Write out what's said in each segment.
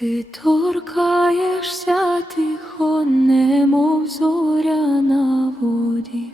Ти торкаєшся тихо, немов зоря на воді,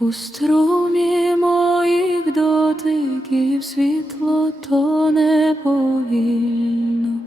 у струмі моїх дотиків світло тоне повільно.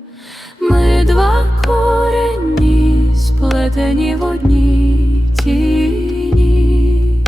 Ми два корені, сплетені в одній тіні,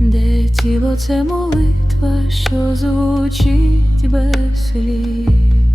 де тіло це молитва, що звучить без слів.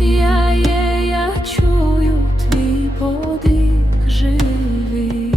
Я є, я чую твій подих живий.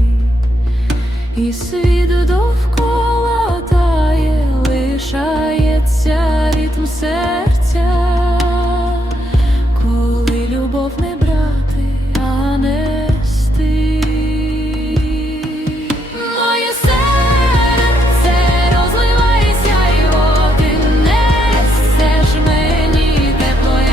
І світ довкола тає, лишається ритм серця,